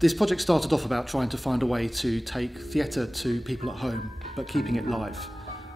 This project started off about trying to find a way to take theatre to people at home, but keeping it live.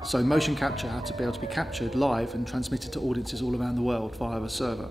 So motion capture had to be able to be captured live and transmitted to audiences all around the world via a server.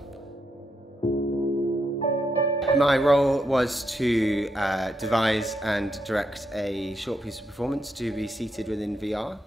My role was to uh, devise and direct a short piece of performance to be seated within VR.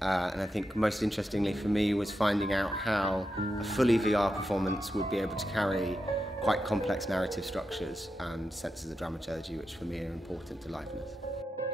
Uh, and I think most interestingly for me was finding out how a fully VR performance would be able to carry quite complex narrative structures and senses of dramaturgy, which for me are important to liveness.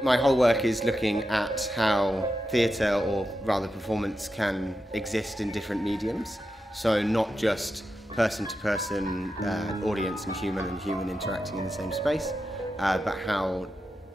My whole work is looking at how theatre, or rather performance, can exist in different mediums. So not just person-to-person uh, audience and human and human interacting in the same space, uh, but how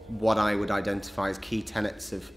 what I would identify as key tenets of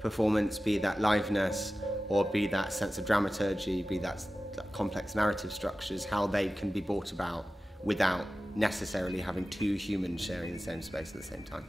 performance, be that liveness, or be that sense of dramaturgy, be that complex narrative structures, how they can be brought about without necessarily having two humans sharing the same space at the same time.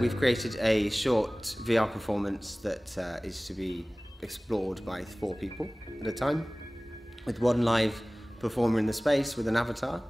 We've created a short VR performance that uh, is to be explored by four people at a time, with one live performer in the space with an avatar.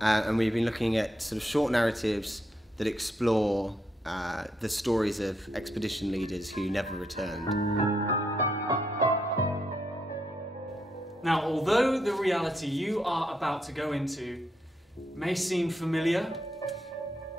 Uh, and we've been looking at sort of short narratives that explore uh, the stories of expedition leaders who never returned. Although the reality you are about to go into may seem familiar,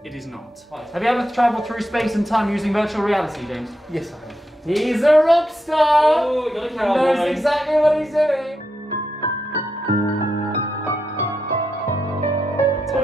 it is not. Have you ever travelled through space and time using virtual reality, James? Yes, I have. He's a rock star! Oh, got a He cowboy. knows exactly what he's doing.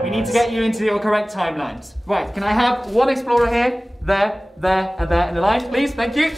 We need to get you into your correct timelines. Right, can I have one explorer here, there, there, and there in the line, please? Thank you.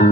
This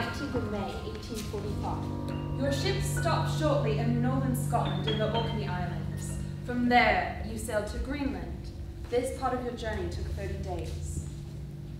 19th of May, 1845. Your ship stopped shortly in northern Scotland in the Orkney Islands. From there, you sailed to Greenland. This part of your journey took 30 days.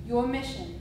Your mission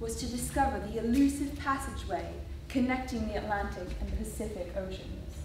was to discover the elusive passageway connecting the Atlantic and Pacific Oceans.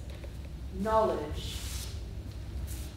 Knowledge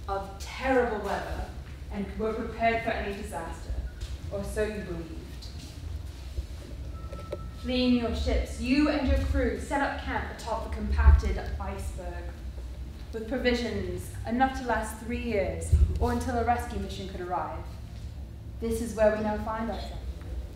of terrible weather and were prepared for any disaster, or so you believed. Fleeing your ships, you and your crew set up camp atop the compacted iceberg, with provisions enough to last three years or until a rescue mission could arrive. This is where we now find ourselves.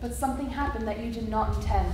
But something happened that you did not intend.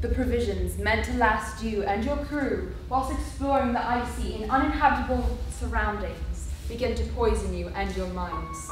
The provisions meant to last you and your crew whilst exploring the icy and uninhabitable surroundings begin to poison you and your minds.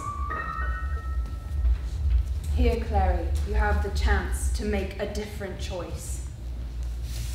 Here, Clary, you have the chance to make a different choice.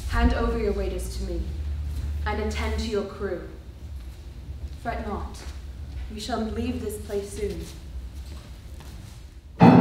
Hand over your waiters to me and attend to your crew. Fret not, we shall leave this place soon. Come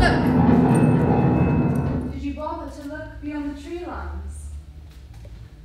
look! Did you bother to look beyond the tree lines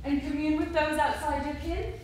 and commune with those outside your kin?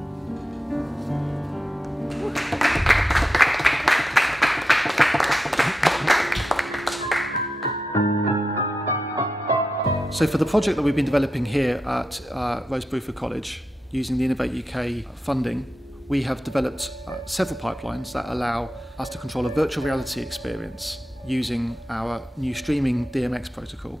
So for the project that we've been developing here at uh, Rose Bruford College, using the Innovate UK funding, we have developed uh, several pipelines that allow us to control a virtual reality experience using our new streaming DMX protocol.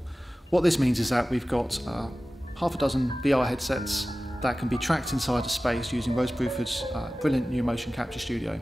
What this means is that we've got uh, half a dozen VR headsets that can be tracked inside a space using Rose Bruford's uh, brilliant new motion capture studio.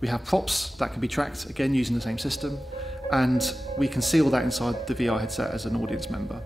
We have props that can be tracked again using the same system, and we can see all that inside the VR headset as an audience member.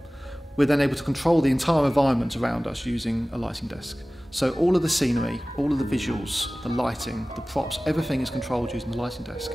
We're then able to control the entire environment around us using a lighting desk. So all of the scenery, all of the visuals, the lighting, the props, everything is controlled using the lighting desk.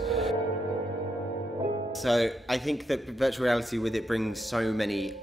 So I think that virtual reality with it brings so many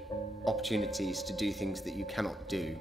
opportunities to do things that you cannot do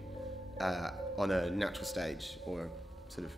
uh, on a natural stage or sort of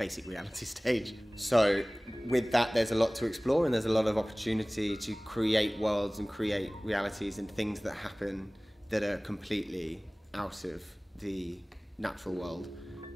basic reality stage. So with that, there's a lot to explore and there's a lot of opportunity to create worlds and create realities and things that happen that are completely out of the natural world.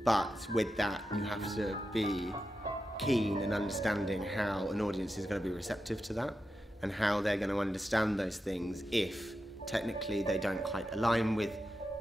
But with that, you have to be keen and understanding how an audience is going to be receptive to that and how they're going to understand those things if technically they don't quite align with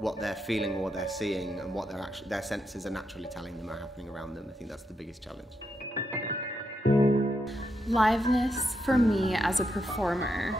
what they're feeling or what they're seeing and what their actual, their senses are naturally telling them are happening around them. I think that's the biggest challenge. Liveness for me as a performer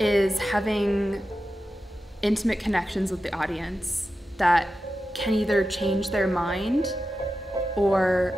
is having intimate connections with the audience that can either change their mind or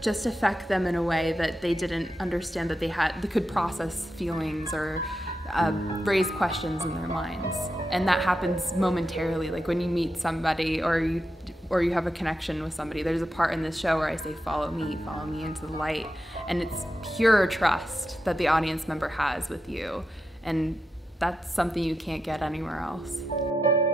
just affect them in a way that they didn't understand that they had they could process feelings or uh, raise questions in their minds. And that happens momentarily like when you meet somebody or you or you have a connection with somebody. There's a part in this show where i say follow me follow me into the light. And it's pure trust that the audience member has with you. And that's something you can't get anywhere else.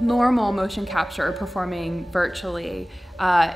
Normal motion capture or performing virtually uh,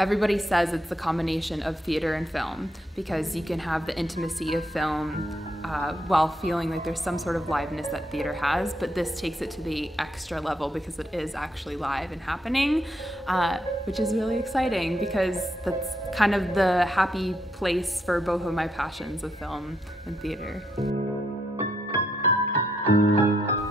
everybody says it's the combination of theater and film because you can have the intimacy of film uh, while feeling like there's some sort of liveness that theater has, but this takes it to the extra level because it is actually live and happening, uh, which is really exciting because that's kind of the happy place for both of my passions of film and theater.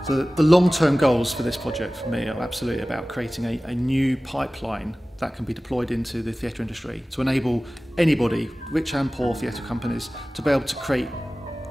So the long-term goals for this project for me are absolutely about creating a, a new pipeline that can be deployed into the theatre industry to enable anybody, rich and poor theatre companies, to be able to create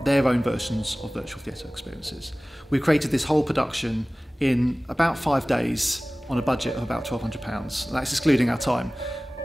their own versions of virtual theatre experiences. We created this whole production in about five days on a budget of about £1,200. That's excluding our time.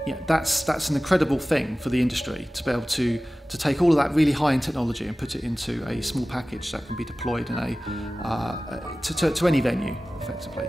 Yeah, that's, that's an incredible thing for the industry to be able to, to take all of that really high-end technology and put it into a small package that can be deployed in a, uh, to, to, to any venue, effectively.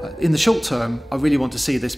Uh, in the short term, I really want to see this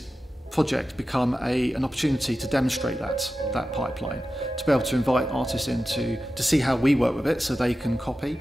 project become a, an opportunity to demonstrate that, that pipeline, to be able to invite artists in to, to see how we work with it so they can copy,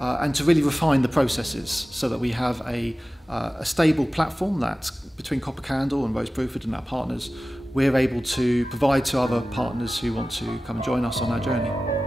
uh, and to really refine the processes so that we have a, uh, a stable platform that between Copper Candle and Rose Bruford and our partners, we're able to provide to other partners who want to come and join us on our journey.